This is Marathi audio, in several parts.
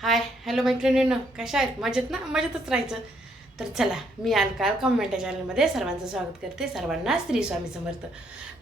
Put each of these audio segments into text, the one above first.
हाय हॅलो मैत्रिणींनो कशा आहेत? मजेत ना? मजेतच राहायचं. तर चला मी अलकाल कमेंट या चॅनलमध्ये सर्वांचं स्वागत करते. सर्वांना श्री स्वामी समर्थ.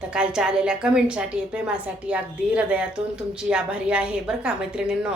तर कालच्या आलेल्या कमेंटसाठी प्रेमासाठी अगदी हृदयातून तुमची आभारी आहे बरं का मैत्रिणींनो?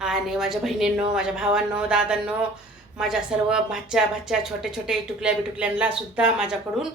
आणि माझ्या बहिणींनो माझ्या भावांनो दादांनो माझ्या सर्व भाच्या भाच्या छोटे छोटे टुकल्या बिटुकल्यांना सुद्धा माझ्याकडून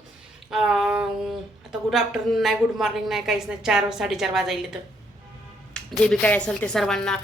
आता गुड आफ्टरनून नाही गुड मॉर्निंग नाही काहीच नाही चार साडेचार वाजायले तर जे बी काय असेल ते सर्वांना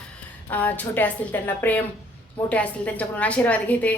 छोटे असतील त्यांना प्रेम मोठे असतील त्यांच्याकडून आशीर्वाद घेते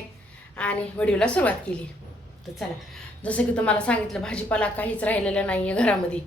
आणि व्हिडिओला सुरुवात केली. तर चला जसं की तुम्हाला सांगितलं भाजीपाला काहीच राहिलेला नाही आहे घरामध्ये.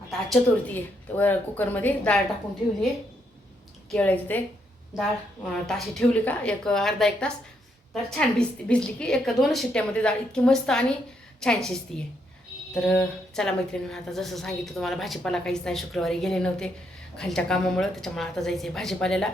आता आज चतुर्थी आहे तर कुकरमध्ये डाळ टाकून ठेवली आहे केळायचं ते डाळ ताशी ठेवली का एक अर्धा एक तास. तर छान भिजते भिजली की एक दोन शिट्ट्यामध्ये डाळ इतकी मस्त आणि छान शिजती आहे तर चला मैत्रिणी आता जसं सांगितलं तुम्हाला भाजीपाला काहीच नाही शुक्रवारी गेले नव्हते. खालच्या कामामुळं त्याच्यामुळे आता जायचं आहे भाजीपाल्याला.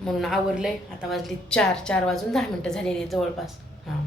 म्हणून आवरलंय. आता वाजली चार चार वाजून दहा मिनटं झालेली आहे जवळपास. हां.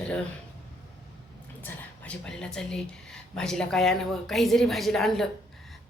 तर चला भाजीपाल्याला चालले. भाजीला काय आणावं? काही जरी भाजीला आणलं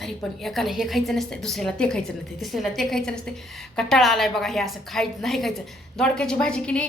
तरी पण एकाला हे खायचं नसते दुसऱ्याला ते खायचं नसते तिसऱ्याला ते खायचं नसते कट्टाळा आलाय बघा हे असं खाय नाही खायचं. दोडक्याची भाजी केली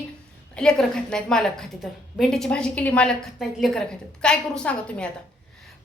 लेकरं खात नाहीत मालक खाते तर भेंडीची भाजी केली मालक खात नाहीत लेकरं खातात काय करू सांगा तुम्ही आता?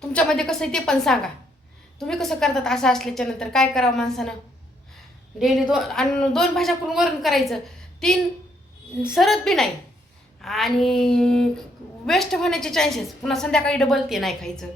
तुमच्यामध्ये कसं आहे ते पण सांगा. तुम्ही कसं करतात असं असल्याच्या नंतर काय करावं माणसानं? डेली दोन आणि दोन भाषा करून वरण करायचं. तीन सरत बी नाही. आणि वेस्ट होण्याचे चान्सेस पुन्हा संध्याकाळी डबल ते नाही खायचं.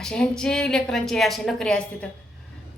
असे ह्यांचे लेकरांचे असे नकरे असते तर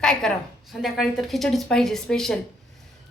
काय करावं? संध्याकाळी तर खिचडीच पाहिजे स्पेशल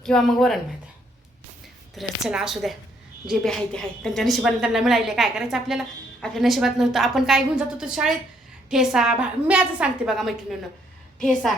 किंवा मग वरण भात. तर चला असू द्या. जे बी आहे ते आहे. त्यांच्या नशिबाने त्यांना मिळाले काय करायचं आपल्याला? आपल्या नशिबात नव्हतं. आपण काय घेऊन जातो तर शाळेत? ठेसा भा मी आता सांगते बघा मैत्रिणीनं. ठेसा.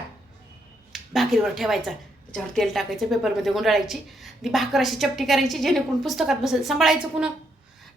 भाकरीवर ठेवायचा. त्याच्यावर तेल टाकायचं पेपरमध्ये गुंडाळायची. ती भाकर अशी चपटी करायची जेणेकरून पुस्तकात बसेल सांभाळायचं कुणं?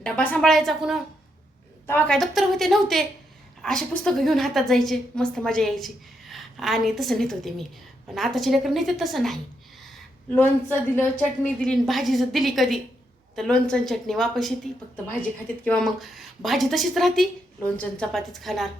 डबा सांभाळायचा कुणं? तेव्हा काय दप्तर होते नव्हते. अशी पुस्तकं घेऊन हातात जायचे मस्त मजा यायची. आणि तसं नेत होते मी. पण आताची लेकर नेते तसं नाही. लोणचं दिलं चटणी दिली आणि भाजी जर दिली कधी तर लोणचं चटणी वापस येते. फक्त भाजी खातात किंवा मग भाजी तशीच राहते लोणचं चपातीच खाणार.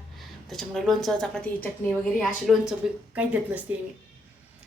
त्याच्यामुळे लोणचं चपाती चटणी वगैरे अशी लोणचं बी काही देत नसते मी.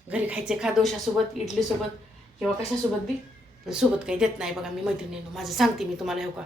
घरी खायचे खा दोशासोबत इडलीसोबत किंवा कशासोबत बी सोबत काही देत नाही बघा मी मैत्रिणीनं. माझं सांगते मी तुम्हाला हो का?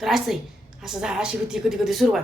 तर असंही असं झा अशी होती कधी कधी सुरुवात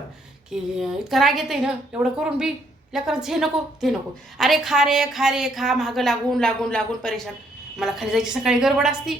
की इतका राग येते ना एवढं करून बी लेकरांचं हे नको ते नको. अरे खा रे खा रे खा मागं लागून लागून लागून परेशान. मला खाली जायची सकाळी गडबड असती.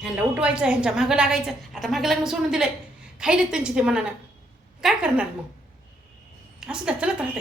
ह्यांना उठवायचं ह्यांच्या मागं लागायचं. आता मागं लागणं सोडून दिलंय. खाईलेत त्यांची ते मनानं. काय करणार मग? असं तर चलत राहते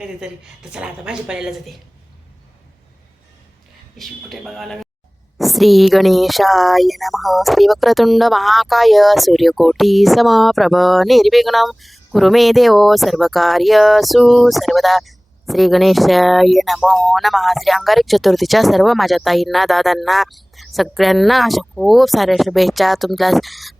कधीतरी. तर चला आता भाजीपाल्याला जाते. पिशवी कुठे बघावं लागेल? श्री गणेशाय नमः. श्री वक्रतुंड महाकाय. सूर्यकोटी समप्रभ. निर्विघ्नं. कुरु मे देव सर्वकार्यसु. सर्वदा श्री गणेशाय नमो नमः. श्री अंगारिक चतुर्थीच्या सर्व माझ्या ताईंना दादांना सगळ्यांना अशा खूप साऱ्या शुभेच्छा. तुमच्या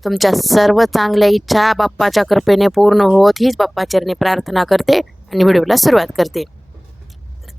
तुमच्या सर्व चांगल्या इच्छा बाप्पाच्या कृपेने पूर्ण होत हीच बाप्पाचरणी प्रार्थना करते आणि व्हिडिओला सुरुवात करते.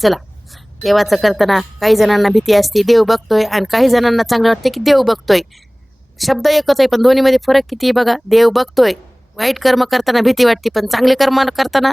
चला देवाचं करताना काही जणांना भीती असते देव बघतोय आणि काही जणांना चांगलं वाटतं की देव बघतोय. शब्द एकच आहे पण दोन्हीमध्ये फरक किती बघा. देव बघतोय. वाईट कर्म करताना भीती वाटते पण चांगले कर्म करताना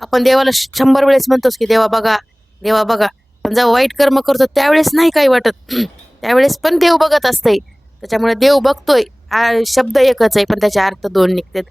आपण देवाला शंभर वेळेस म्हणतोच की देवा बघा देवा बघा. पण जेव्हा वाईट कर्म करतो त्यावेळेस नाही काही वाटत. त्यावेळेस पण देव बघत असतंय त्याच्यामुळे देव बघतोय. हा शब्द एकच आहे पण त्याचे अर्थ दोन निघतात.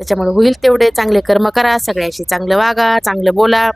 त्याच्यामुळे होईल तेवढे चांगले कर्म करा सगळ्याशी चांगलं वागा चांगलं बोला.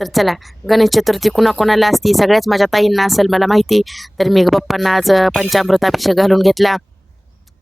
तर चला गणेश चतुर्थी कुणाकोणाला असती? सगळ्याच माझ्या ताईंना असेल मला माहिती. तर मी बाप्पांना आज पंचामृत अभिषेक घालून घेतला.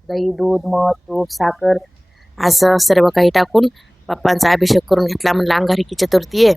दही दूध मध तूप साखर असं सर्व काही टाकून बाप्पांचा अभिषेक करून घेतला म्हणलं अंगारिकी चतुर्थी आहे.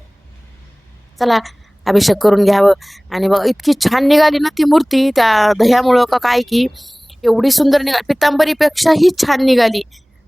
चला अभिषेक करून घ्यावं. आणि बघ इतकी छान निघाली ना ती मूर्ती त्या दह्यामुळं का काय की एवढी सुंदर निघाली. पितांबरीपेक्षाही छान निघाली.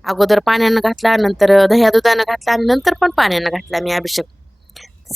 अगोदर पाण्यानं घातला नंतर दह्या दुधानं घातला आणि नंतर पण पाण्यानं घातला मी अभिषेक.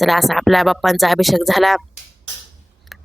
चला असा आपल्या बाप्पांचा अभिषेक झाला.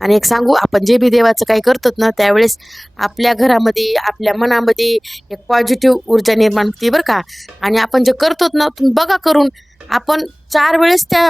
आणि एक सांगू आपण जे बी देवाचं काही करतात ना त्यावेळेस आपल्या घरामध्ये आपल्या मनामध्ये एक पॉझिटिव्ह ऊर्जा निर्माण होते बरं का. आणि आपण जे करतो ना तुम्ही बघा करून आपण चार वेळेस त्या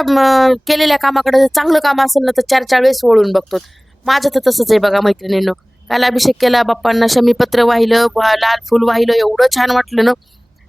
केलेल्या कामाकडे जर चांगलं काम असेल ना तर चार चार वेळेस वळून बघतो माझं तर तसंच आहे बघा मैत्रिणींनो. काल अभिषेक केला बाप्पांना शमीपत्र वाहिलं वा- लाल फुल वाहिलं एवढं छान वाटलं ना.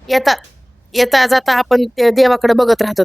येता येता जाता आपण ते देवाकडे बघत राहतो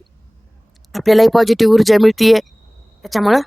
आपल्यालाही पॉझिटिव्ह ऊर्जा मिळते त्याच्यामुळं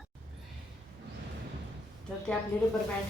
तर ते आपली रबर बँड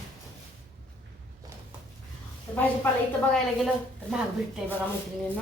तर भाजीपाला इथं बघायला गेलं तर महाग भेटतंय बघा मैत्रिणींना.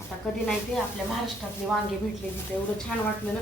आता कधी नाही ते आपल्या महाराष्ट्रातले वांगे भेटले तिथे. एवढं छान वाटलं ना.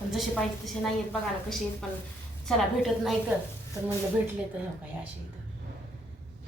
पण जसे पाहिजे तसे नाही आहेत बघा ना कसे आहेत. पण चला भेटत नाही तर. तर म्हणलं भेटले तर हो असे इथं.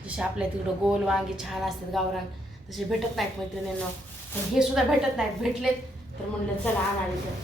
जसे आपल्या तिकडं गोल वांगे छान असतात गावरान. तसे भेटत नाहीत मैत्रिणींना. पण हे सुद्धा भेटत नाहीत. भेटलेत. तर म्हणलं चला आणावे तर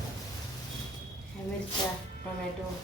ह्या मिरच्या टोमॅटो.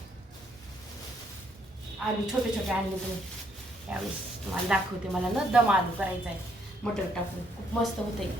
आलू छोटे छोटे आणले तुम्ही त्यावेळेस तुम्हाला दाखवते मला ना दम आलू करायचा आहे मटर टाकून खूप मस्त होते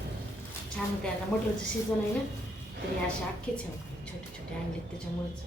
छान होते आता मटरचं सीझन आहे ना तरी असे अख्खेच आहे छोटे छोटे आणलेत त्याच्यामुळेच.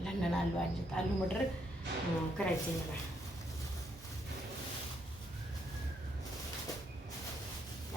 लहान आलू आणलेत. आलू मटर करायचे मला.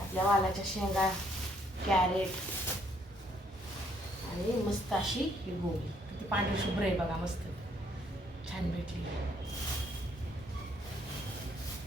आपल्या वालाच्या शेंगा कॅरेट आणि मस्त अशी ही गोबी. किती पांढरी शुभ्र आहे बघा मस्त. छान भेटली.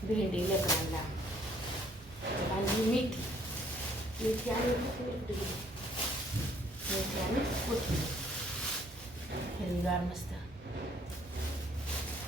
भेंडी लेकरांना. आणि मेथी मेथी आणि कोथिंबीर. मेथी आणि कोथिंबीर. हिरवीगार मस्त.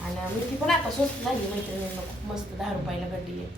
आणि मेथी पण आता स्वस्त झाली मैत्रिणींना खूप मस्त दहा रुपयाला गड्डी आहे.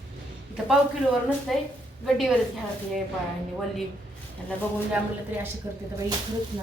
इथं पाव किलोवर नसतंय गड्डीवरच घ्यावं ते पा- आणि वल्ली. त्यांना बघून द्या म्हटलं तरी असे करते तर बाई खरंच ना.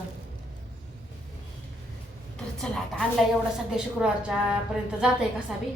चला आता आणला एवढा सध्या शुक्रवारच्या पर्यंत जात आहे कसा बी.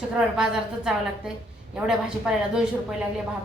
शुक्रवार बाजारातच जावं लागतंय. एवढ्या भाजीपाल्याला दोनशे रुपये लागले भा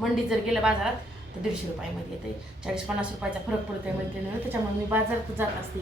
मंडीत जर गेलं बाजारात तर दीडशे रुपयामध्ये येते चाळीस पन्नास रुपयाचा फरक पडतोय मैत्रिणीनं त्याच्यामुळे मी बाजारातच जात असते.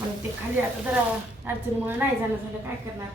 पण ते खाली आता जरा अडचणीमुळे नाही झालं झालं काय करणार?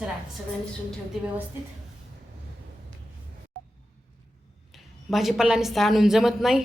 चला आता सगळं निसरून ठेवते व्यवस्थित. भाजीपाला निसता आणून जमत नाही.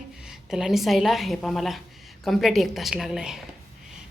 त्याला निसायला हे पा मला. कंप्लीट एक तास लागला आहे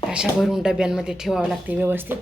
अशा भरून डब्यांमध्ये ठेवावं लागते व्यवस्थित.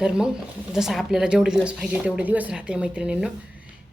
तर मग जसं आपल्याला जेवढे दिवस पाहिजे तेवढे दिवस राहते मैत्रिणींनो.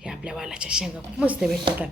हे आपल्या वालाच्या शेंगा खूप मस्त भेटतात.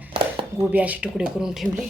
गोबी अशी तुकडे करून ठेवली.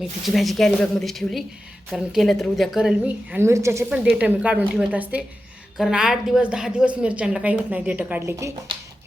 तिची भाजी कॅरीबॅगमध्येच ठेवली. कारण केलं तर उद्या करेल मी. आणि मिरच्याचे पण डेटं मी काढून ठेवत असते. कारण आठ दिवस दहा दिवस मिरच्यांना काही होत नाही देटं काढले की.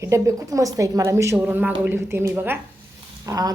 हे डबे खूप मस्त आहेत. मला मिशोवरून मागवले होते मी बघा.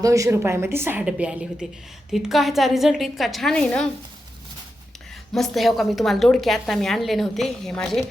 दोनशे रुपयामध्ये सहा डबे आले होते. तर इतका ह्याचा रिझल्ट इतका छान आहे ना. मस्त हे हो का? मी तुम्हाला दोडके आत्ता मी आणले नव्हते. हे माझे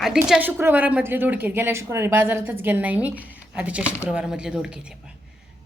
आधीच्या शुक्रवारामधले दोडके गेल्या शुक्रवारी बाजारातच गेले नाही मी. आधीच्या शुक्रवारामधले दोडके हे पा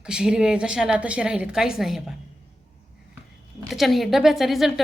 कसे हिरवे जशाला तसे राहिलेत काहीच नाही हे पा त्याच्याने हे डब्याचा रिझल्ट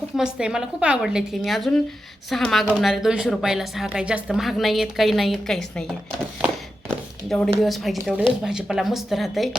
खूप मस्त आहे. मला खूप आवडलेत हे. मी अजून सहा मागवणार आहे दोनशे रुपयाला सहा काही जास्त महाग नाही आहेत काही नाही आहेत काहीच नाही आहे जेवढे दिवस पाहिजे तेवढे दिवस भाजीपाला मस्त राहत आहे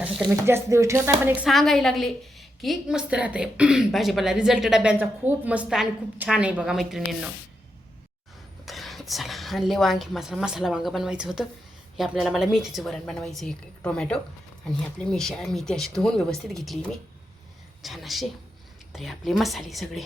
असं तर मी जास्त दिवस ठेवता पण एक सांगायला लागले. की मस्त राहते भाजीपाला रिझल्ट डब्यांचा खूप मस्त आणि खूप छान आहे बघा मैत्रिणींना. चला आणले वांगे मसाला मसाला वांगं बनवायचं होतं. हे आपल्याला मला मेथीचं वरण बनवायचं एक टोमॅटो. आणि ही आपली मेशी मेथी अशी धुवून व्यवस्थित घेतली मी. छान असे. तर हे आपले मसाले सगळे.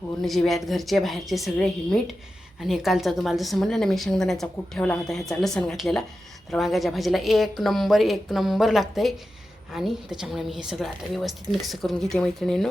पूर्ण जे व्यात घरचे बाहेरचे सगळे हे मीठ. आणि हे कालचा तुम्हाला जसं म्हणलं ना मी शेंगदाण्याचा कूट ठेवला होता ह्याचा लसण घातलेला. तर वांग्याच्या भाजीला एक नंबर एक नंबर लागतं आहे आणि त्याच्यामुळे मी हे सगळं आता व्यवस्थित मिक्स करून घेते मैत्रिणींनो.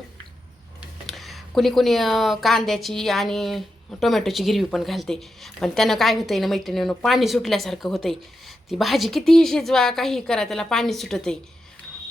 कुणी कुणी कांद्याची आणि टोमॅटोची गिरवी पण घालते. पण त्यानं काय होतं आहे ना मैत्रिणीनं पाणी सुटल्यासारखं होतं आहे ती भाजी कितीही शिजवा काही करा त्याला पाणी सुटत आहे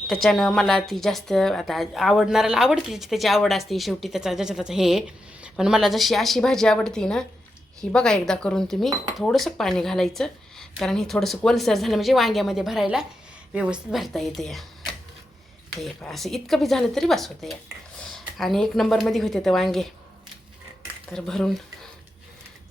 त्याच्यानं मला ती जास्त आता आवडणाऱ्याला आवडते त्याची आवड असते शेवटी त्याचा ज्याच्या त्याचं हे. पण मला जशी अशी भाजी आवडते ना ही बघा एकदा करून तुम्ही थोडंसं पाणी घालायचं. कारण हे थोडंसं कोलसर झालं म्हणजे वांग्यामध्ये भरायला व्यवस्थित भरता येते. या ते असं इतकं बी झालं तरी बस होतं या. आणि एक नंबरमध्ये होते तर वांगे. तर भरून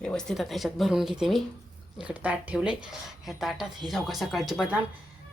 व्यवस्थित आता ह्याच्यात भरून घेते मी. इकडे ताट ठेवले ह्या ताटात हे जाऊ का सकाळचे बदाम.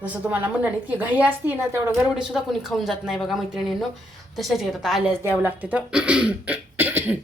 जसं तुम्हाला म्हणाले की घाई असती ना तेवढं गरवडीसुद्धा कोणी खाऊन जात नाही बघा मैत्रिणींनो. तसंच येत आता आल्यास द्यावं लागते तर.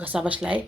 घसा बसला आहे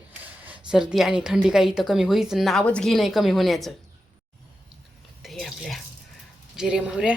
सर्दी आणि थंडी काही इथं कमी होईच. नावच घे नाही कमी होण्याचं. ते आपल्या जिरे मोहऱ्या.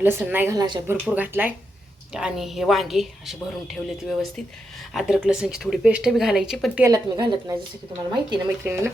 लसण नाही घालण्याच्या भरपूर घातलाय. आणि हे वांगे असे भरून ठेवलेत व्यवस्थित. अद्रक लसणची थोडी पेस्ट बी घालायची पण तेलात मी घालत नाही जसं की तुम्हाला माहिती आहे ना मैत्रिणीनं.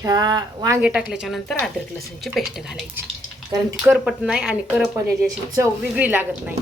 ह्या वांगे टाकल्याच्या नंतर अद्रक लसणची पेस्ट घालायची. कारण ती करपट नाही आणि करपल्याची अशी चव वेगळी लागत नाही.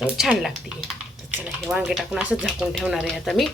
चव छान लागते ही. तर चला हे वांगे टाकून असंच झाकून ठेवणार आहे आता मी.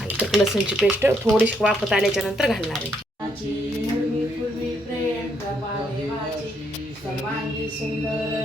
आणि अद्रक लसणची पेस्ट थोडीशी वापत आल्याच्यानंतर घालणार आहे. सर्वांगी सुंदर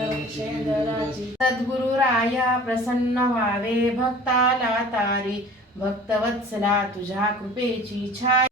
शेंदराची सद्गुरु राया प्रसन्न व्हावे भक्ताला तारी। भक्तवत्सला तुझ्या कृपेची छाया।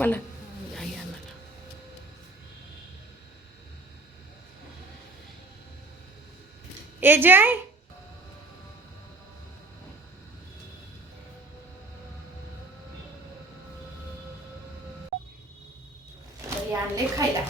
मला. नाही आम्हाला ए जय. तरी आणले खायला.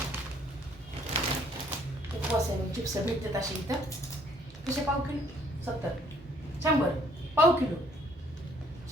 चिप्स भेटतात असे इथं. कसे पाव किलो? सत्तर. शंभर. पाव किलो.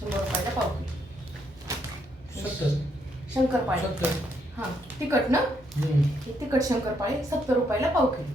शंभर रुपयाला पाव किलो. सत्तर. शंकरपाळे. हां तिखट ना. हे तिखट शंकरपाळे सत्तर रुपयाला पाव किलो.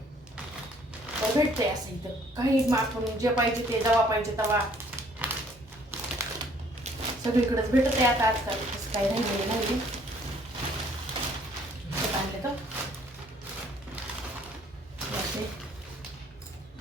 तर भेटते असं इथं. काही आपण जे पाहिजे ते जेव्हा पाहिजे तेव्हा. सगळीकडेच भेटत आहे आता आजकाल. तसं काही राहिलेलं नाही आणले तर.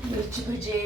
मिरची भजे.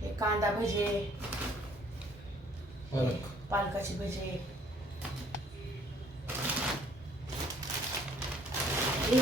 हे कांदा भजे. पालक. पालकाची भजे. हे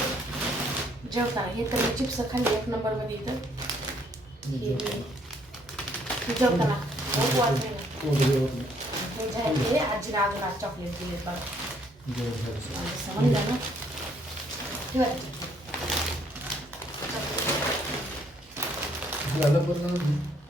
जेवताना हे तर मी चिप्स खाल्ली एक नंबरमध्ये इथं जेवताना जेवत. नाही. हे जे आहे ते आजीला अजून आज चॉकलेट दिले बघा. समजलं ना?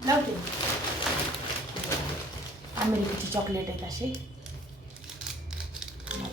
लावते अमेरिकेची चॉकलेट आहेत असे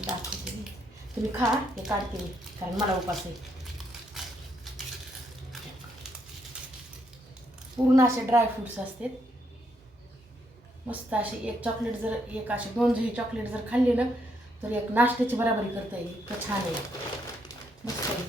दाखवते तुम्ही खा हे काढते मी. कारण मला उपास आहे. पूर्ण असे ड्रायफ्रुट्स असतात मस्त असे एक चॉकलेट जर एक असे दोन हे चॉकलेट जर खाल्ली ना तर एक नाश्त्याची बराबरी करता येईल. इतकं छान आहे. मस्त आहे.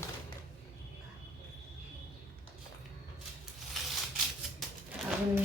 अजून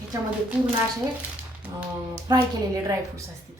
ह्याच्यामध्ये पूर्ण असे फ्राय केलेले ड्रायफ्रुट्स असतील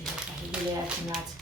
काही गेले असे नाच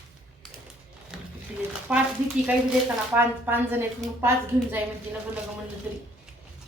पाच भीती काही बी देताना पाच पाच जण आहेत म्हणून पाच घेऊन जाय म्हणजे नगं नगं म्हणलं तरी.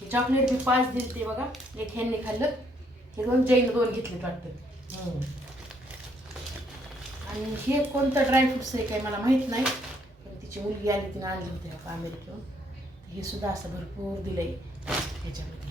हे चॉकलेट बी पाच दिले ते बघा. एक ह्यांनी खाल्लं. हे दोन जैन दोन घेतले वाटतं. आणि हे कोणतं ड्रायफ्रुट्स आहे काही मला माहीत नाही. पण तिची मुलगी आली तिने आणली होती आता अमेरिकेहून. हे सुद्धा असं भरपूर दिलंय. ह्याच्यामध्ये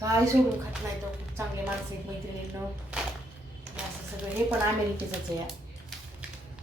काय सोडून खात नाही तो खूप चांगले माणसं आहेत मैत्रिणींनो. असं सगळं हे पण अमेरिकेचंच आहे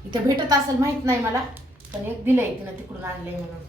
इथं भेटत असेल माहीत नाही मला. पण एक दिलंय तिनं तिकडून आणलंय म्हणून.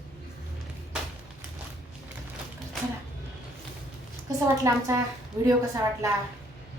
कसं वाटलं आमचा व्हिडिओ कसा वाटला?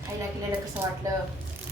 खायला केलेलं कसं वाटलं?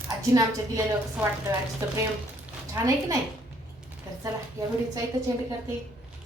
आजीनं आमच्या दिलेलं कसं वाटलं? आजीचं प्रेम छान आहे की नाही? तर चला या व्हिडिओचा इथं चेंड करते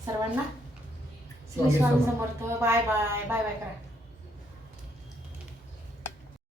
सर्वांना. Shri Swami. Samarth. Bye bye. Bye bye करा.